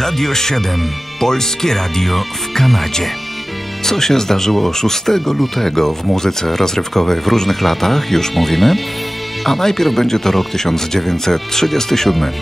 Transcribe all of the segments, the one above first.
Radio 7, Polskie Radio w Kanadzie. Co się zdarzyło 6 lutego w muzyce rozrywkowej w różnych latach, już mówimy, a najpierw będzie to rok 1937.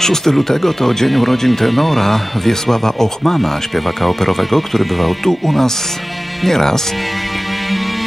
6 lutego to dzień urodzin tenora Wiesława Ochmana, śpiewaka operowego, który bywał tu u nas nieraz.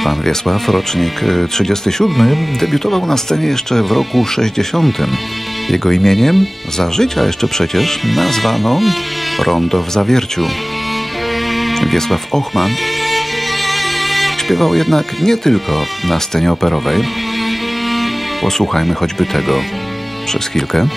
Pan Wiesław, rocznik 37, debiutował na scenie jeszcze w roku 60. Jego imieniem za życia jeszcze przecież nazwano Rondo w Zawierciu. Wiesław Ochman śpiewał jednak nie tylko na scenie operowej. Posłuchajmy choćby tego przez chwilkę.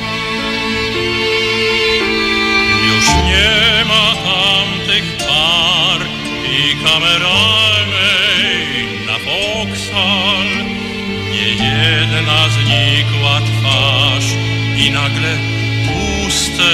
I nagle puste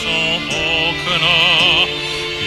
są okna.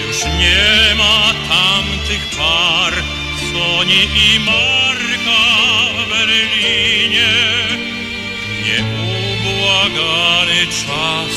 Już nie ma tamtych par Soni i Marka w Berlinie. Nieubłagany czas,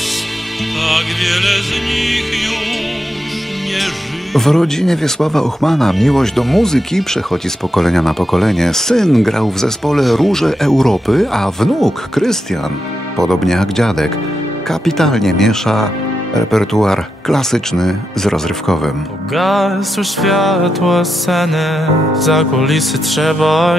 tak wiele z nich już nie żyje. W rodzinie Wiesława Ochmana miłość do muzyki przechodzi z pokolenia na pokolenie. Syn grał w zespole Róże Europy, a wnuk, Krystian, podobnie jak dziadek, kapitalnie miesza repertuar klasyczny z rozrywkowym. Gasły światła sceny, za kulisy trzeba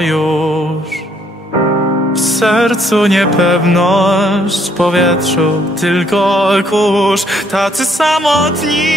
już. W sercu niepewność, w powietrzu tylko kurz. Tacy samotni,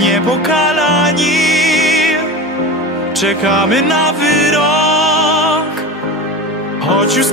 niepokalani. Czekamy na wyrok, choć już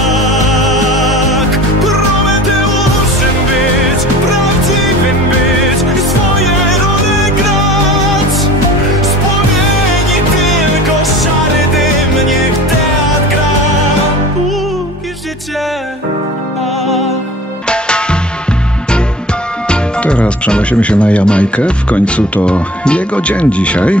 Teraz przenosimy się na Jamajkę. W końcu to jego dzień dzisiaj.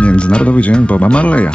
Międzynarodowy Dzień Boba Marleya.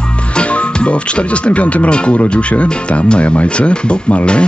Bo w 1945 roku urodził się tam na Jamajce Bob Marley.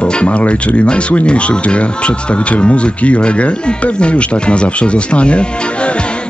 Bob Marley, czyli najsłynniejszy w dziejach przedstawiciel muzyki reggae i pewnie już tak na zawsze zostanie,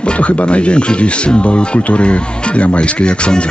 bo to chyba największy dziś symbol kultury jamańskiej, jak sądzę.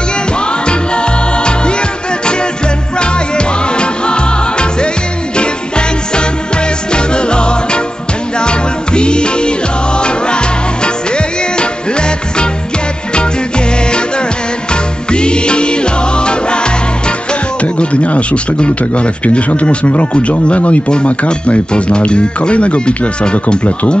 Dnia, 6 lutego, ale w 1958 roku John Lennon i Paul McCartney poznali kolejnego Beatlesa do kompletu,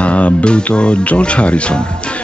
a był to George Harrison.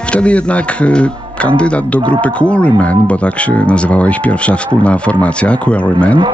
Wtedy jednak y, kandydat do grupy Quarrymen, bo tak się nazywała ich pierwsza wspólna formacja, Quarrymen,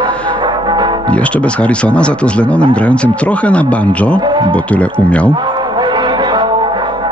jeszcze bez Harrisona, za to z Lennonem grającym trochę na banjo, bo tyle umiał.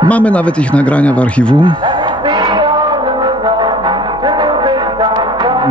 Mamy nawet ich nagrania w archiwum.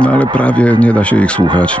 No ale prawie nie da się ich słuchać.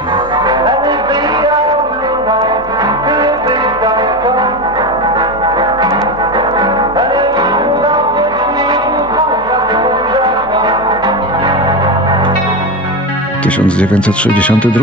W 1962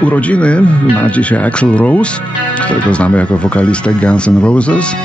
urodziny. Ma dzisiaj Axel Rose, którego znamy jako wokalistę Guns N' Roses,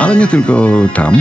ale nie tylko tam,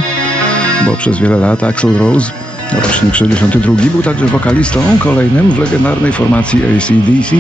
bo przez wiele lat Axel Rose, rocznik 62, był także wokalistą kolejnym w legendarnej formacji ACDC.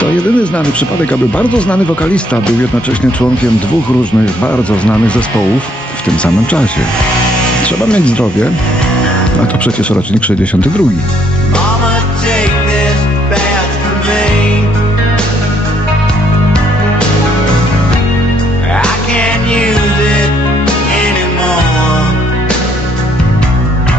To jedyny znany przypadek, aby bardzo znany wokalista był jednocześnie członkiem dwóch różnych bardzo znanych zespołów w tym samym czasie. Trzeba mieć zdrowie, a to przecież rocznik 62.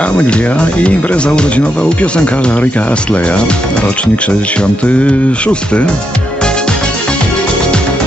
Anglia i impreza urodzinowa u piosenkarza Ricka Astleya, rocznik 66.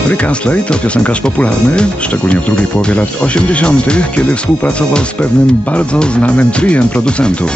Rick Astley to piosenkarz popularny, szczególnie w drugiej połowie lat 80., kiedy współpracował z pewnym bardzo znanym triem producentów.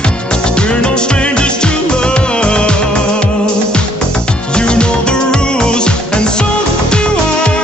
No.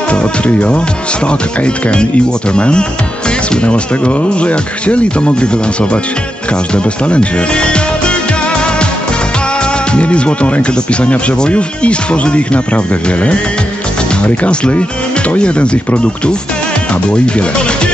To trio Stock, Aitken i Waterman słynęło z tego, że jak chcieli, to mogli wylansować każde beztalencie. Mieli złotą rękę do pisania przebojów i stworzyli ich naprawdę wiele. Rick Astley to jeden z ich produktów, a było ich wiele.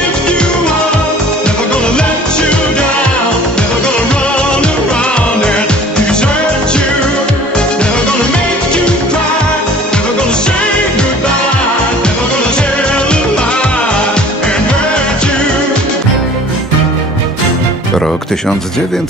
Rok 1971.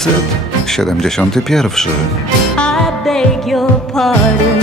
I beg your pardon.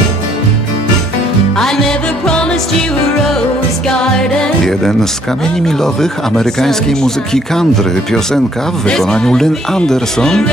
I never promised you a rose garden. Jeden z kamieni milowych amerykańskiej muzyki country, piosenka w wykonaniu Lynn Anderson,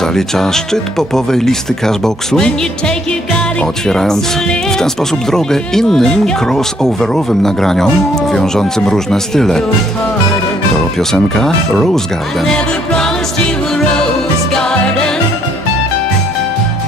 zalicza szczyt popowej listy cashboxu, otwierając w ten sposób drogę innym crossoverowym nagraniom wiążącym różne style. To piosenka Rose Garden. never promised you a rose garden.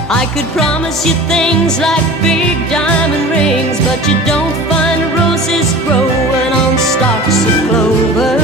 I could promise you things like big diamond rings, but you don't find roses growing on stalks of clover.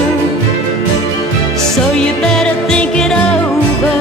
So you better think it over.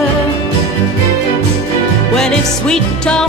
Well, if sweet talking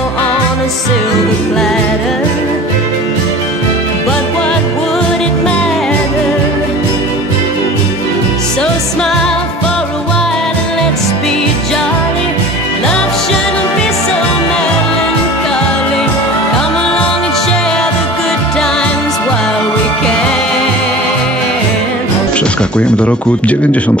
Przeskakujemy do roku 90.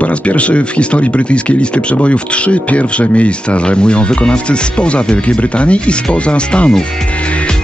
Po raz pierwszy w historii brytyjskiej listy przebojów trzy pierwsze miejsca zajmują wykonawcy spoza Wielkiej Brytanii i spoza Stanów.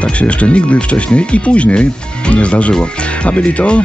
Tak się jeszcze nigdy wcześniej i później nie zdarzyło. A byli to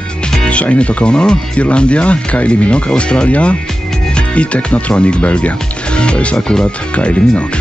Shiny O'Connor, Irlandia, Kylie Minogue, Australia i Technotronic, Belgia. To jest akurat Kylie Minogue.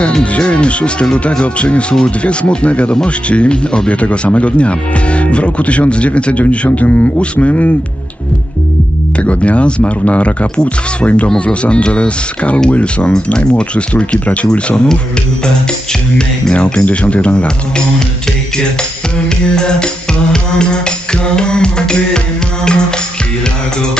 Ten dzień, 6 lutego, przyniósł dwie smutne wiadomości, obie tego samego dnia. W roku 1998 tego dnia zmarł na raka płuc w swoim domu w Los Angeles Carl Wilson, najmłodszy z trójki braci Wilsonów. Miał 51 lat.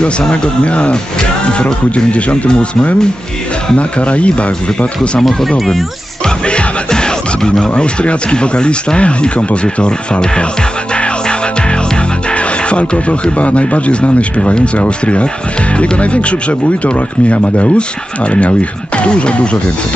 Tego samego dnia, w roku 98, na Karaibach w wypadku samochodowym zginął austriacki wokalista i kompozytor Falco. Falco to chyba najbardziej znany śpiewający Austriak. Jego największy przebój to Rock Me Amadeus, ale miał ich dużo, dużo więcej.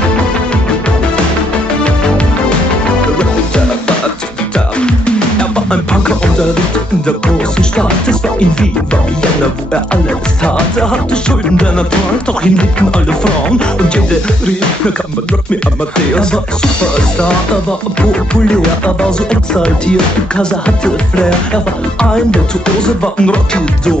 Ein Punker und er lebte in der großen Stadt. Es war in Wien, war Vienna, wo er alles tat. Er hatte Schulden der Natur, doch ihn liebten alle Frauen. Und jede rief, na kann man Rock me Amadeus. Er war Superstar, er war populär, er war so exaltiert, because er hatte Flair. Er war ein Virtuose, war ein Rockidol.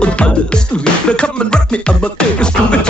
Und alles rief, na kann man Rock me Amadeus. Du mit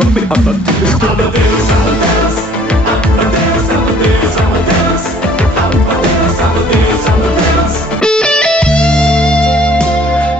Amadeus. Amadeus, Amadeus, Amadeus.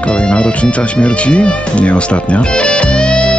Kolejna rocznica śmierci, nie ostatnia.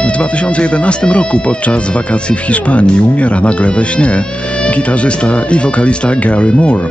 W 2011 roku podczas wakacji w Hiszpanii umiera nagle we śnie gitarzysta i wokalista Gary Moore.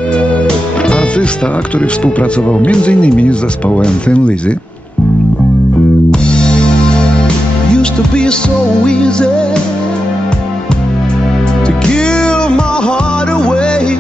Artysta, który współpracował m.in. z zespołem Thin Lizzy, to be so easy to give my heart away.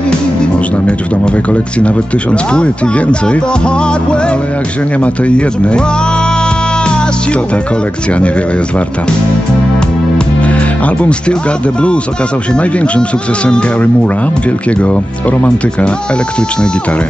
można mieć w domowej kolekcji nawet tysiąc płyt i więcej, ale jak się nie ma tej jednej, to ta kolekcja niewiele jest warta. Album Still Got the Blues okazał się największym sukcesem Gary Moore'a, wielkiego romantyka elektrycznej gitary.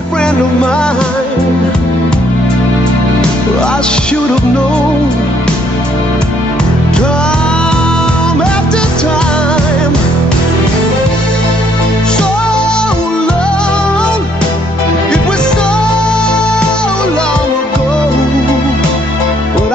I should have known.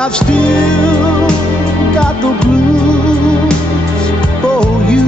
I've still got the blues for you.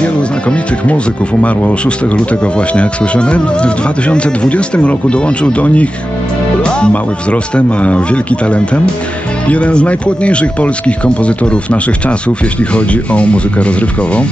Wielu znakomitych muzyków umarło 6 lutego właśnie, jak słyszymy. W 2020 roku dołączył do nich mały wzrostem, a wielki talentem. Jeden z najpłodniejszych polskich kompozytorów naszych czasów, jeśli chodzi o muzykę rozrywkową.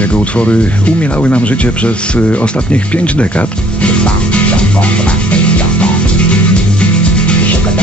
Jego utwory umielały nam życie przez y, ostatnich pięć dekad.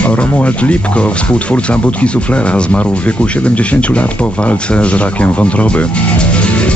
Romuald Lipko, współtwórca Budki Suflera, zmarł w wieku 70 lat po walce z rakiem wątroby.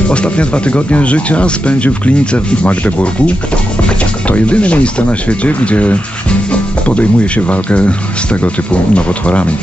Ostatnie dwa tygodnie życia spędził w klinice w Magdeburgu. To jedyne miejsce na świecie, gdzie podejmuje się walkę z tego typu nowotworami.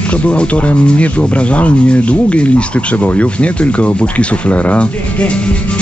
Lipko był autorem niewyobrażalnie długiej listy przebojów, nie tylko Budki Suflera,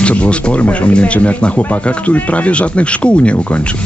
co było sporym osiągnięciem jak na chłopaka, który prawie żadnych szkół nie ukończył.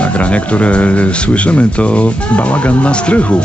Nagranie, które słyszymy, to bałagan na strychu.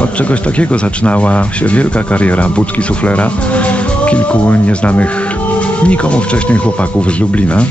Od czegoś takiego zaczynała się wielka kariera Budki Suflera, kilku nieznanych nikomu wcześniej chłopaków z Lublina.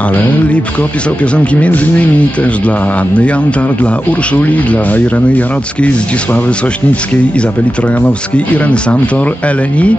Ale Lipko pisał piosenki m.in. też dla Anny Jantar, dla Urszuli, dla Ireny Jarockiej, Zdzisławy Sośnickiej, Izabeli Trojanowskiej, Ireny Santor, Eleni.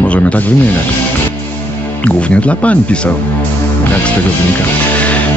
Możemy tak wymieniać. Głównie dla pań pisał, jak z tego wynika.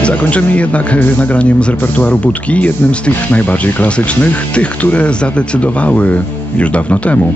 Zakończymy jednak e, nagraniem z repertuaru Budki, jednym z tych najbardziej klasycznych, tych, które zadecydowały już dawno temu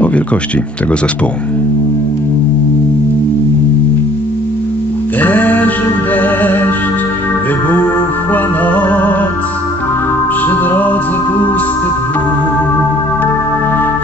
o wielkości tego zespołu. Uderzył deszcz, wybuchła noc, przy drodze pusty dwór.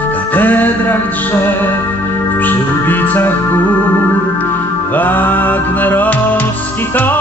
W katedrach drzew, w przyłbicach gór, Wagnerowski to.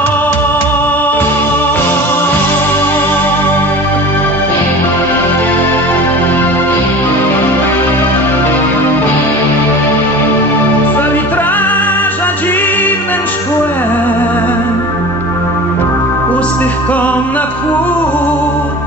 dom chłód,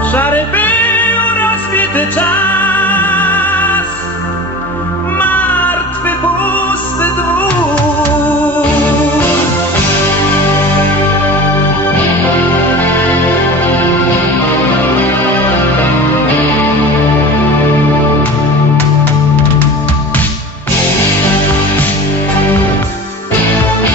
w szary był rozbity czas.